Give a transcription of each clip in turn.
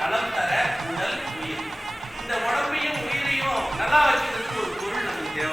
நலம் தர உடல் உயிர் இந்த உடம்பையும் உயிரையும் நல்லா ஒரு பொருள் நமக்கு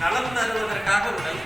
நலம் தருவதற்காக உடல்.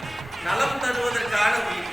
நலம் தருவதற்கான உயிர்.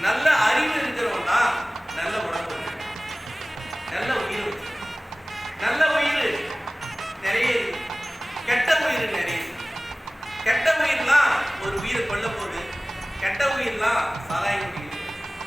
நல்ல அறிவு இருக்கிறோம்னா நல்ல உடம்பு. நல்ல உயிர். நல்ல உயிர் நிறைய இருக்கு. கெட்ட உயிர் நிறைய இருக்கு. கெட்ட உயிர்லாம் ஒரு உயிரை கொல்ல போகுது கெட்ட உயிர்லாம் சாராய முடியுது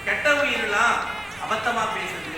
கெட்ட உயிர்லாம் அபத்தமா பேசுது.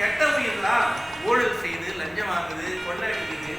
கெட்ட உயிர்லாம் ஊழல் செய்து லஞ்சம் வாங்குது கொள்ளடிக்குது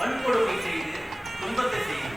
வன்கொடுமை செய்து துன்பத்தை செய்யுது.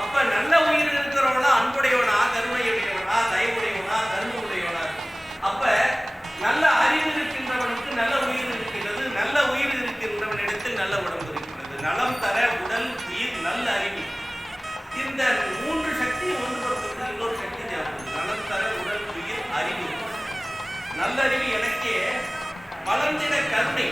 அப்ப நல்ல உயிர் இருக்கிறவனா அன்புடையவனா கருணையுடையவனா தயவுடைய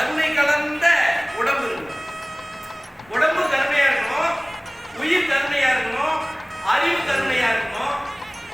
கருணை கலந்த உடம்பு இருக்கணும். உடம்பு கருணையா இருக்கணும் உயிர் கருணையா இருக்கணும் அறிவு கருணையா இருக்கணும்.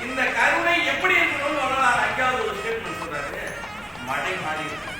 இந்த கருணை எப்படி இருக்கணும்னு வரலாறு அஞ்சாவது ஒரு ஸ்டேட்மெண்ட் சொல்றாரு. மழை மாறி இருக்கு.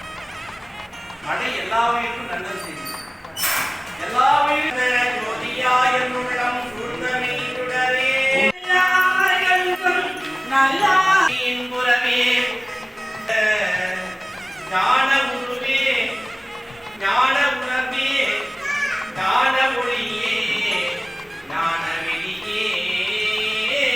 மழை எல்லா உயிருக்கும் நல்லது செய்யும்.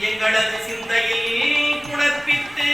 எங்களது சிந்தையில் குணப்பித்து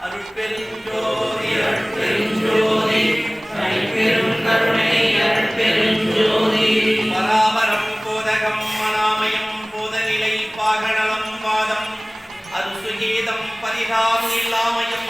அருட்பெருஞ்சோதி அருட்பெருஞ்சோதி பராபரம் போதகம் மனாமயம் போதநிலை பாகணலம் பாதம் அருசுகீதம் இல்லாமயம்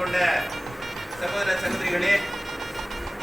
கொண்ட சகோதர சகோதரிகளே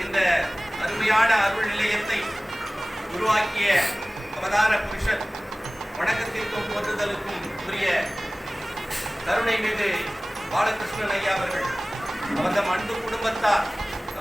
இந்த அருமையான அருள் நிலையத்தை உருவாக்கிய அவதார புருஷன் வணக்கத்திற்கும் போற்றுதலுக்கும் உரிய கருணை மீது பாலகிருஷ்ணன் ஐயா அவர்கள் அவர்தம் அன்பு குடும்பத்தார்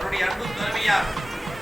அவருடைய அன்பு தலைமையார்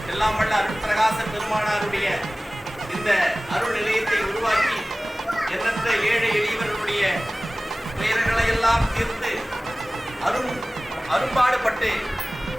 எல்லாம் வல்ல அருள் பிரகாச பெருமானாருடைய இந்த அருள் நிலையத்தை உருவாக்கி எண்ணற்ற ஏழை எளியவர்களுடைய துயர்களை எல்லாம் தீர்த்து அரும் அரும்பாடுபட்டு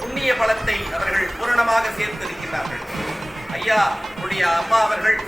புண்ணிய பலத்தை அவர்கள் பூரணமாக சேர்த்திருக்கிறார்கள் ஐயா உடைய அம்மா அவர்கள்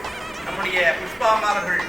நம்முடைய புஷ்பா அம்மா அவர்கள்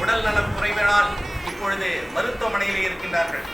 உடல் நலம் குறைவினால் இப்பொழுது மருத்துவமனையில் இருக்கின்றார்கள்.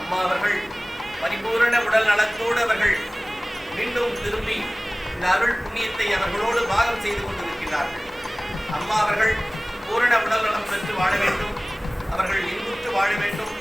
அம்மா அவர்கள் பரிபூரண உடல் நலத்தோடு அவர்கள் மீண்டும் திரும்பி இந்த அருள் புண்ணியத்தை அவர்களோடு பாகம் செய்து கொண்டிருக்கிறார்கள் அம்மா அவர்கள் பூரண உடல் நலம் பெற்று வாழ வேண்டும். அவர்கள் இன்புற்று வாழ வேண்டும்.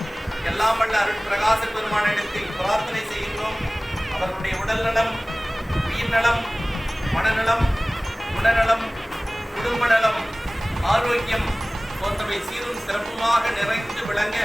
எல்லாம் வல்ல அருள் பிரகாச பெருமானிடத்தில் பிரார்த்தனை செய்கின்றோம். அவர்களுடைய உடல் நலம் உயிர் நலம் மனநலம் குணநலம் குடும்ப நலம் ஆரோக்கியம் போன்றவை சீரும் சிறப்புமாக நிறைந்து விளங்க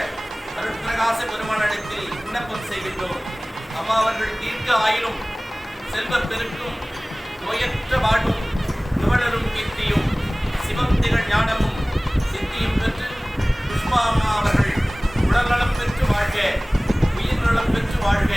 அருட்பிரகாச பெருமானிடத்தில் விண்ணப்பம் செய்கின்றோம். அம்மா அவர்கள் தீர்க்க ஆயிலும் செல்வப் பெருக்கும் நோயற்ற வாழ்வும் நுவலரும் கீர்த்தியும் சிவம் திகழ் ஞானமும் சித்தியும் பெற்று புஷ்பா அம்மா அவர்கள் உடல் நலம் பெற்று வாழ்க உயிர் நலம் பெற்று வாழ்க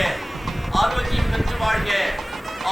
ஆரோக்கியம் பெற்று வாழ்க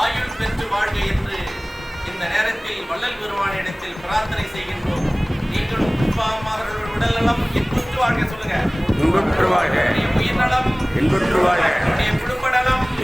ஆயுள் பெற்று வாழ்க என்று இந்த நேரத்தில் வள்ளல் பெருமானிடத்தில் பிரார்த்தனை செய்கின்றோம். நீங்களும் புஷ்பா அம்மா அவர்கள் உடல் நலம் இன்புற்று வாழ்க. சொல்லுங்க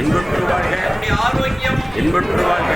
இன்புற்று வாழ்க ஆரோக்கியம் இன்புற்று வாழ்க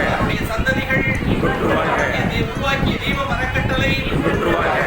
சந்ததிகள் இன்புற்று வாழ்க உருவாக்கிய தீப மரக்கட்டளை இன்புற்று வாழ்க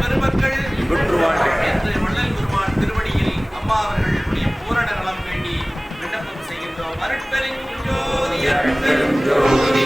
பெருமக்கள் இன்புற்று வாழ்க என்று வள்ளல் குருமான் திருவடியில் அம்மா அவர்களுடைய பூரண வேண்டி விண்ணப்பம் செய்கின்றோம். அருட்பெருஞ்சோதி அருட்பெருஞ்சோதி